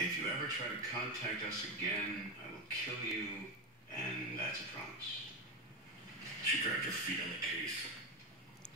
If you ever try to contact us again, I will kill you, and that's a promise. She dragged her feet on the case,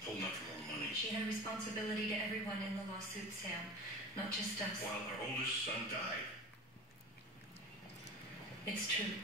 holding out for more money. She had a responsibility to everyone in the lawsuit, Sam, not just us. While our oldest son died. It's true.